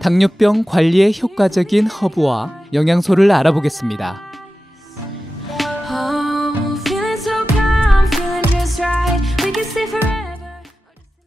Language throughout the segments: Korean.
당뇨병 관리에 효과적인 허브와 영양소를 알아보겠습니다.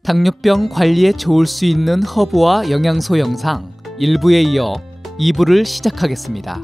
당뇨병 관리에 좋을 수 있는 허브와 영양소 영상 1부에 이어 2부를 시작하겠습니다.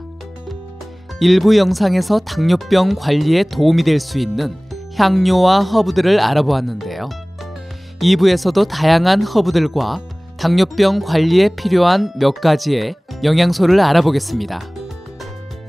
1부 영상에서 당뇨병 관리에 도움이 될 수 있는 향료와 허브들을 알아보았는데요. 2부에서도 다양한 허브들과 당뇨병 관리에 필요한 몇 가지의 영양소를 알아보겠습니다.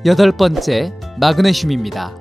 여덟 번째, 마그네슘입니다.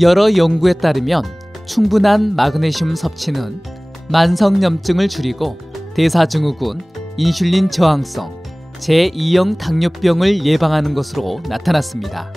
여러 연구에 따르면 충분한 마그네슘 섭취는 만성염증을 줄이고 대사증후군, 인슐린 저항성, 제2형 당뇨병을 예방하는 것으로 나타났습니다.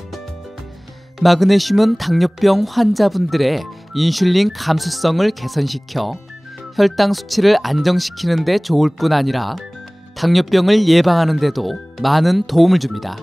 마그네슘은 당뇨병 환자분들의 인슐린 감수성을 개선시켜 혈당 수치를 안정시키는 데 좋을 뿐 아니라 당뇨병을 예방하는 데도 많은 도움을 줍니다.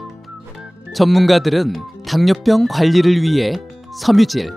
전문가들은 당뇨병 관리를 위해 섬유질,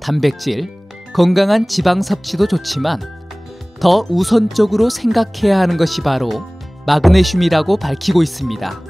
단백질, 건강한 지방 섭취도 좋지만 더 우선적으로 생각해야 하는 것이 바로 마그네슘이라고 밝히고 있습니다.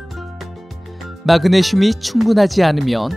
마그네슘이 충분하지 않으면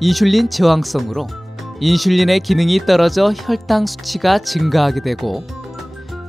인슐린 저항성으로 인슐린의 기능이 떨어져 혈당 수치가 증가하게 되고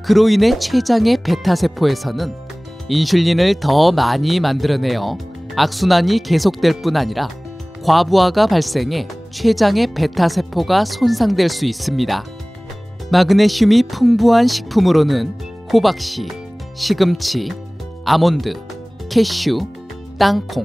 그로 인해 췌장의 베타세포에서는 인슐린을 더 많이 만들어내어 악순환이 계속될 뿐 아니라 과부하가 발생해 췌장의 베타세포가 손상될 수 있습니다. 마그네슘이 풍부한 식품으로는 호박씨, 시금치, 아몬드, 캐슈, 땅콩,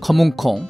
검은콩,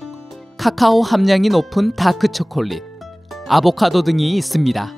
카카오 함량이 높은 다크 초콜릿, 아보카도 등이 있습니다.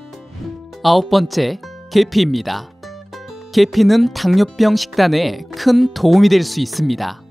아홉 번째, 계피입니다. 계피는 당뇨병 식단에 큰 도움이 될 수 있습니다.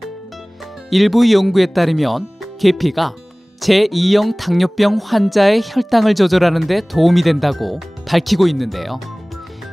일부 연구에 따르면 계피가 제2형 당뇨병 환자의 혈당을 조절하는 데 도움이 된다고 밝히고 있는데요.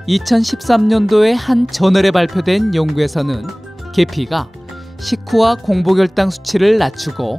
2013년도에 한 저널에 발표된 연구에서는 계피가 식후와 공복혈당 수치를 낮추고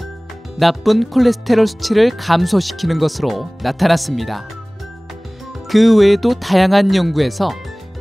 나쁜 콜레스테롤 수치를 감소시키는 것으로 나타났습니다. 그 외에도 다양한 연구에서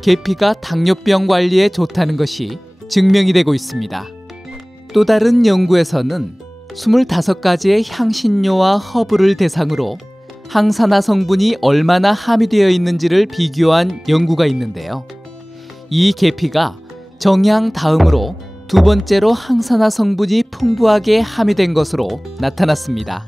계피가 당뇨병 관리에 좋다는 것이 증명이 되고 있습니다. 또 다른 연구에서는 25가지의 향신료와 허브를 대상으로 항산화 성분이 얼마나 함유되어 있는지를 비교한 연구가 있는데요. 이 계피가 정향 다음으로 두 번째로 항산화 성분이 풍부하게 함유된 것으로 나타났습니다.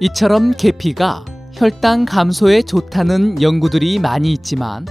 이처럼 계피가 혈당 감소에 좋다는 연구들이 많이 있지만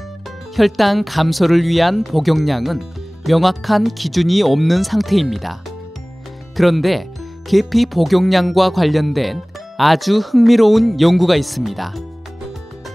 혈당 감소를 위한 복용량은 명확한 기준이 없는 상태입니다. 그런데 계피 복용량과 관련된 아주 흥미로운 연구가 있습니다.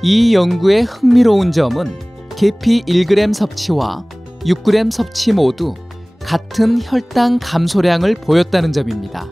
이 연구의 흥미로운 점은 계피 1g 섭취와 6g 섭취 모두 같은 혈당 감소량을 보였다는 점입니다.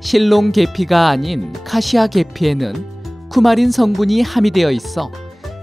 실롱 계피가 아닌 카시아 계피에는 쿠마린 성분이 함유되어 있어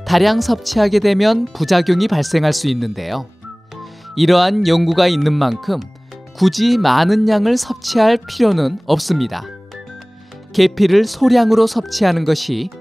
다량 섭취하게 되면 부작용이 발생할 수 있는데요. 이러한 연구가 있는 만큼 굳이 많은 양을 섭취할 필요는 없습니다. 계피를 소량으로 섭취하는 것이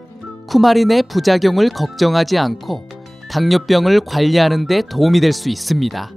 쿠마린의 부작용을 걱정하지 않고 당뇨병을 관리하는 데 도움이 될 수 있습니다.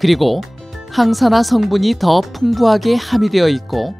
그리고 항산화 성분이 더 풍부하게 함유되어 있고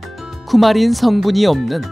쿠마린 성분이 없는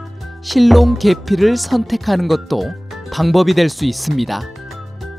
실롱 계피를 선택하는 것도 방법이 될 수 있습니다.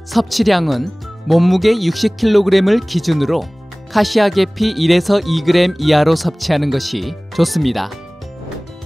섭취량은 몸무게 60kg을 기준으로 카시아 계피 1에서 2g 이하로 섭취하는 것이 좋습니다.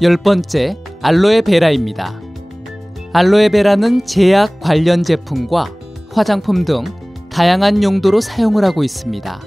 열 번째, 알로에베라입니다. 알로에베라는 제약 관련 제품과 화장품 등 다양한 용도로 사용을 하고 있습니다.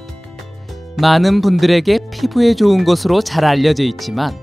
많은 분들에게 피부에 좋은 것으로 잘 알려져 있지만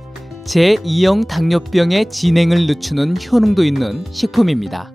제2형 당뇨병의 진행을 늦추는 효능도 있는 식품입니다.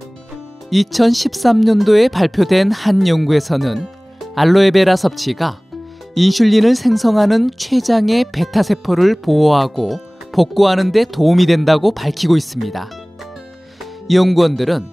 2013년도에 발표된 한 연구에서는 알로에베라 섭취가 인슐린을 생성하는 췌장의 베타세포를 보호하고 복구하는 데 도움이 된다고 밝히고 있습니다. 연구원들은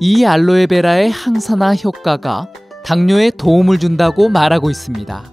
이 알로에베라의 항산화 효과가 당뇨에 도움을 준다고 말하고 있습니다.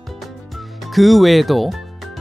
그 외에도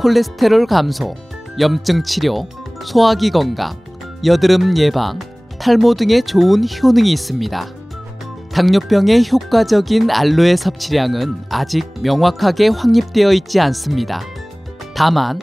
콜레스테롤 감소, 염증 치료, 소화기 건강, 여드름 예방, 탈모 등의 좋은 효능이 있습니다. 당뇨병에 효과적인 알로에 섭취량은 아직 명확하게 확립되어 있지 않습니다. 다만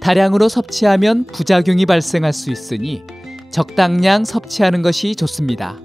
다량으로 섭취하면 부작용이 발생할 수 있으니 적당량 섭취하는 것이 좋습니다.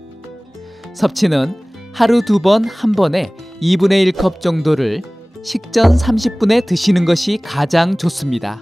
섭취는 하루 두 번 한 번에 2분의 1컵 정도를 식전 30분에 드시는 것이 가장 좋습니다.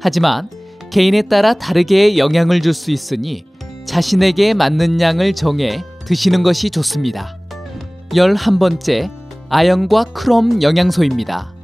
하지만 개인에 따라 다르게 영향을 줄 수 있으니 자신에게 맞는 양을 정해 드시는 것이 좋습니다. 11번째, 아연과 크롬 영양소입니다.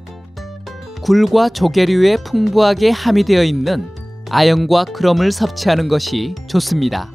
굴과 조개류에 풍부하게 함유되어 있는 아연과 크롬을 섭취하는 것이 좋습니다.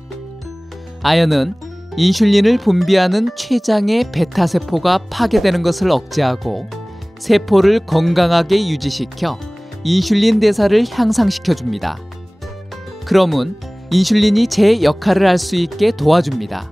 아연은 인슐린을 분비하는 췌장의 베타 세포가 파괴되는 것을 억제하고 세포를 건강하게 유지시켜 인슐린 대사를 향상시켜 줍니다. 크롬은 인슐린이 제 역할을 할 수 있게 도와줍니다.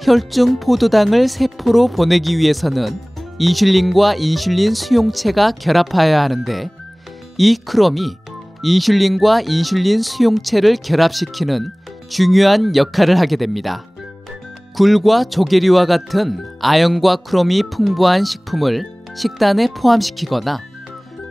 혈중 포도당을 세포로 보내기 위해서는 인슐린과 인슐린 수용체가 결합하여야 하는데 이 크롬이 인슐린과 인슐린 수용체를 결합시키는 중요한 역할을 하게 됩니다. 굴과 조개류와 같은 아연과 크롬이 풍부한 식품을 식단에 포함시키거나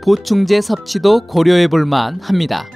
보충제 섭취도 고려해 볼 만 합니다.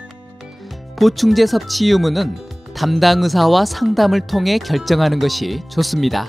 보충제 섭취 유무는 담당 의사와 상담을 통해 결정하는 것이 좋습니다.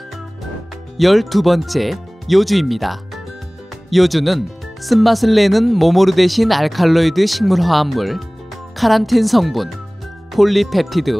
12번째, 여주입니다. 여주는 쓴맛을 내는 모모르데신 알칼로이드 식물 화합물, 카란틴 성분, 폴리펩티드,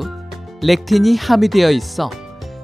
렉틴이 함유되어 있어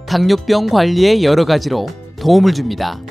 당뇨병 관리에 여러 가지로 도움을 줍니다.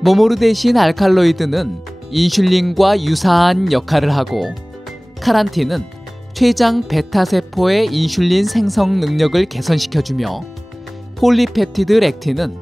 모모르데신 알칼로이드는 인슐린과 유사한 역할을 하고 카란틴은 췌장 베타 세포의 인슐린 생성 능력을 개선시켜주며 폴리펩티드 렉틴은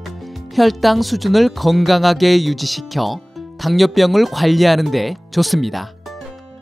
혈당 수준을 건강하게 유지시켜 당뇨병을 관리하는 데 좋습니다.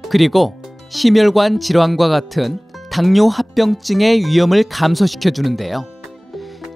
그리고 심혈관 질환과 같은 당뇨 합병증의 위험을 감소시켜 주는데요.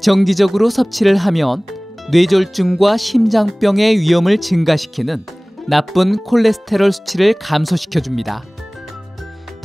정기적으로 섭취를 하면 뇌졸중과 심장병의 위험을 증가시키는 나쁜 콜레스테롤 수치를 감소시켜 줍니다.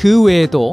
그 외에도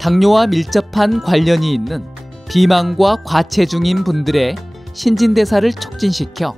당뇨와 밀접한 관련이 있는 비만과 과체중인 분들의 신진대사를 촉진시켜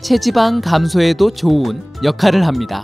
체지방 감소에도 좋은 역할을 합니다.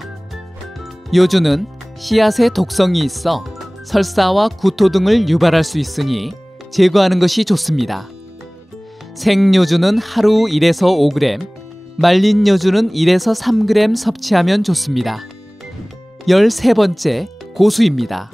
요주는 씨앗의 독성이 있어 설사와 구토 등을 유발할 수 있으니 제거하는 것이 좋습니다. 생요주는 하루 1에서 5g, 말린 요주는 1에서 3g 섭취하면 좋습니다. 13번째, 고수입니다.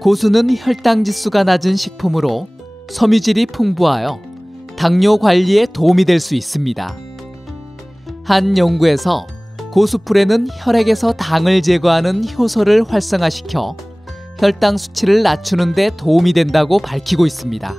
고수는 혈당 지수가 낮은 식품으로 섬유질이 풍부하여 당뇨 관리에 도움이 될 수 있습니다. 한 연구에서 고수풀에는 혈액에서 당을 제거하는 효소를 활성화시켜 혈당 수치를 낮추는 데 도움이 된다고 밝히고 있습니다.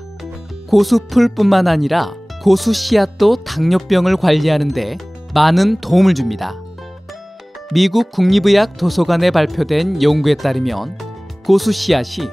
고수풀뿐만 아니라 고수 씨앗도 당뇨병을 관리하는 데 많은 도움을 줍니다. 미국 국립의학 도서관에 발표된 연구에 따르면 고수 씨앗이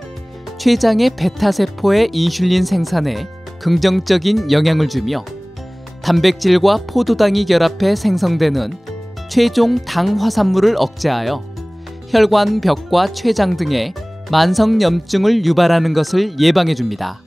췌장의 베타 세포의 인슐린 생산에 긍정적인 영향을 주며 단백질과 포도당이 결합해 생성되는 최종 당 화산물을 억제하여 혈관 벽과 췌장 등의 만성 염증을 유발하는 것을 예방해 줍니다.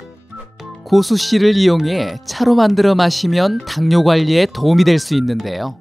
고수 씨를 이용해 차로 만들어 마시면 당뇨 관리에 도움이 될 수 있는데요.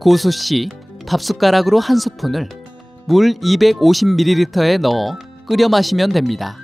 고수 씨 밥숟가락으로 한 스푼을 물 250ml에 넣어 끓여 마시면 됩니다.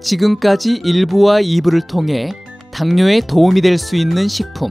지금까지 1부와 2부를 통해 당뇨에 도움이 될 수 있는 식품,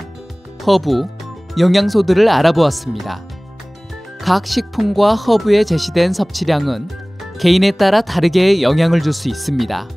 허브, 영양소들을 알아보았습니다. 각 식품과 허브에 제시된 섭취량은 개인에 따라 다르게 영향을 줄 수 있습니다.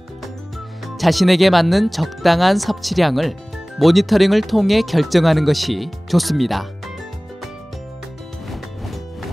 자신에게 맞는 적당한 섭취량을 모니터링을 통해 결정하는 것이 좋습니다.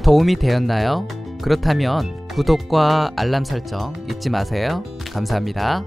도움이 되었나요? 그렇다면 구독과 알람 설정 잊지 마세요. 감사합니다.